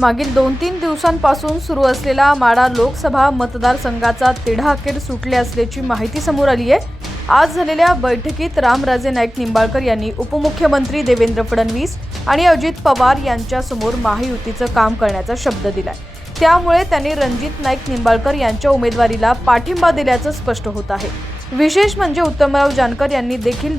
मागील दोन तीन दिवसांपासून सुरू असलेला माडा लोकसभा मतदारसंघाचा तिढा अखेर सुटले असल्याची माहिती समोर आली आहे. आज झालेल्या बैठकीत रामराजे नाईक निंबाळकर यांनी उपमुख्यमंत्री देवेंद्र फडणवीस आणि अजित पवार यांच्यासमोर महायुतीचं काम करण्याचा शब्द दिलाय. त्यामुळे त्यांनी रणजित नाईक निंबाळकर यांच्या उमेदवारीला पाठिंबा दिल्याचं स्पष्ट होत आहे. विशेष म्हणजे उत्तमराव जानकर यांनी देखील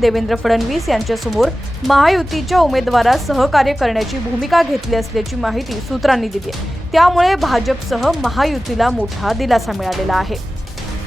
देवेंद्र फडणवीस यांच्यासमोर महायुतीच्या उमेदवारास सहकार्य करण्याची भूमिका घेतली असल्याची माहिती सूत्रांनी दिली आहे. त्यामुळे भाजपसह महायुतीला मोठा दिलासा मिळालेला आहे.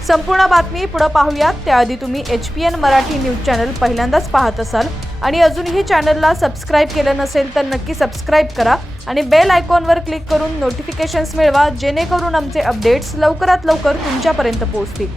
संपूर्ण बातमी पुढे पाहूयात. त्याआधी तुम्ही H P N Marathi news channel पहिल्यांदाच पाहत असाल आणि अजूनही चॅनलला सबस्क्राईब केलं नसेल तर नक्की सबस्क्राईब करा आणि बेल आयकॉनवर क्लिक करून नोटिफिकेशन्स मिळवा जेणेकरून आमचे अपडेट्स लवकरात लवकर तुमच्यापर्यंत पोहोचतील.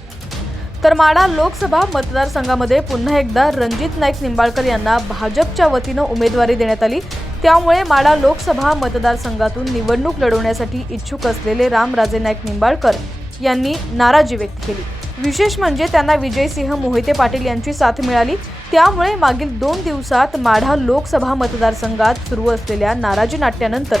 तर माडा लोकसभा मतदारसंघामध्ये पुन्हा एकदा रणजित नाईक निंबाळकर यांना भाजपच्या वतीनं उमेदवारी देण्यात आली. त्यामुळे माडा लोकसभा मतदारसंघातून निवडणूक लढवण्यासाठी इच्छुक असलेले रामराजे नाईक निंबाळकर यांनी नाराजी व्यक्त केली. विशेष म्हणजे त्यांना विजयसिंह मोहिते पाटील यांची साथ मिळाली. त्यामुळे मागील दोन दिवसात माढा लोकसभा मतदारसंघात सुरू असलेल्या नाराजी नाट्यानंतर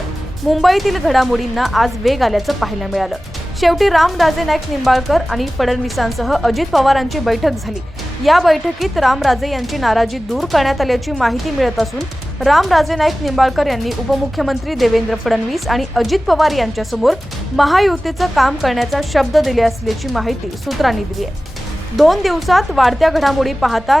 मुंबईतील घडामोडींना आज वेग आल्याचं पाहायला मिळालं. शेवटी रामराजे नाईक निंबाळकर आणि फडणवीसांसह अजित पवारांची बैठक झाली. या बैठकीत रामराजे यांची नाराजी दूर करण्यात आल्याची माहिती मिळत असून रामराजे नाईक निंबाळकर यांनी उपमुख्यमंत्री देवेंद्र फडणवीस आणि अजित पवार यांच्यासमोर महायुतीचं काम करण्याचा शब्द दिले असल्याची माहिती सूत्रांनी दिली आहे. दोन दिवसात वाढत्या घडामोडी पाहता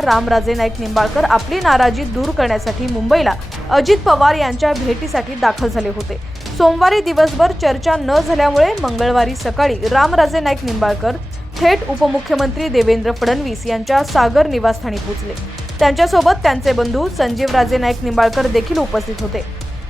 रामराजे नाईक निंबाळकर आपली नाराजी दूर करण्यासाठी मुंबईला अजित पवार यांच्या भेटीसाठी दाखल झाले होते. सोमवारी दिवसभर चर्चा न झाल्यामुळे मंगळवारी सकाळी रामराजे नाईक निंबाळकर थेट उपमुख्यमंत्री देवेंद्र फडणवीस यांच्या सागर निवासस्थानी पोहोचले. त्यांच्यासोबत त्यांचे बंधू संजीवराजे नाईक निंबाळकर देखील उपस्थित होते.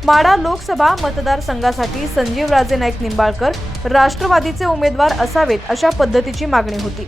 माडा लोकसभा मतदारसंघासाठी संजीवराजे नाईक निंबाळकर राष्ट्रवादीचे उमेदवार असावेत अशा पद्धतीची मागणी होती.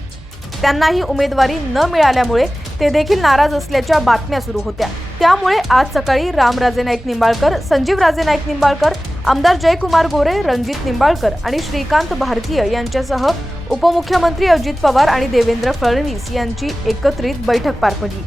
त्यांना ही उमेदवारी न मिळाल्यामुळे ते देखील नाराज असल्याच्या बातम्या सुरू होत्या. त्यामुळे आज सकाळी रामराजे नाईक निंबाळकर संजीवराजे नाईक निंबाळकर आमदार जयकुमार गोरे रणजित निंबाळकर आणि श्रीकांत भारतीय यांच्यासह उपमुख्यमंत्री अजित पवार आणि देवेंद्र फडणवीस यांची एकत्रित बैठक पार पडली.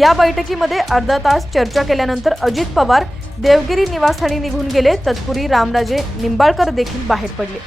या बैठकीमध्ये अर्धा तास चर्चा केल्यानंतर अजित पवार देवगिरी निवासस्थानी निघून गेले. तत्पूर्वी रामराजे निंबाळकर देखील बाहेर पडले.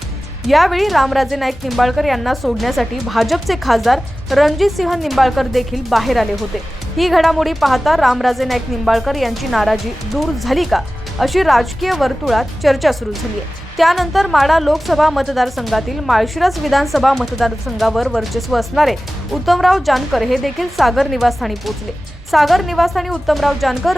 यावेळी रामराजे नाईक निंबाळकर यांना सोडण्यासाठी भाजपचे खासदार रणजितसिंह निंबाळकर देखील बाहेर आले होते. ही घडामोडी पाहता रामराजे नाईक निंबाळकर यांची नाराजी दूर झाली का? अशी राजकीय वर्तुळात चर्चा सुरू झाली आहे त्यानंतर माडा लोकसभा मतदारसंघातील माळशिरस विधानसभा मतदारसंघावर वर्चस्व असणारे उत्तमराव जानकर हे देखील सागर निवासस्थानी पोहोचले. सागर निवासस्थानी उत्तमराव जानकर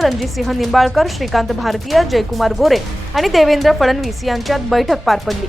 रणजितसिंह निंबाळकर श्रीकांत भारतीय जयकुमार गोरे आणि देवेंद्र फडणवीस यांच्यात बैठक पार पडली.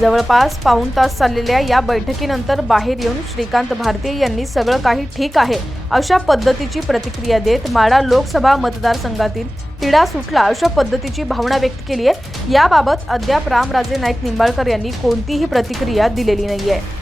जवळपास पाऊण तास चाललेल्या या बैठकीनंतर बाहेर येऊन श्रीकांत भारतीय यांनी सगळं काही ठीक आहे अशा पद्धतीची प्रतिक्रिया देत माडा लोकसभा मतदारसंघातील तिढा सुटला अशा पद्धतीची भावना व्यक्त केली आहे. याबाबत अद्याप रामराजे नाईक निंबाळकर यांनी कोणतीही प्रतिक्रिया दिलेली नाही आहे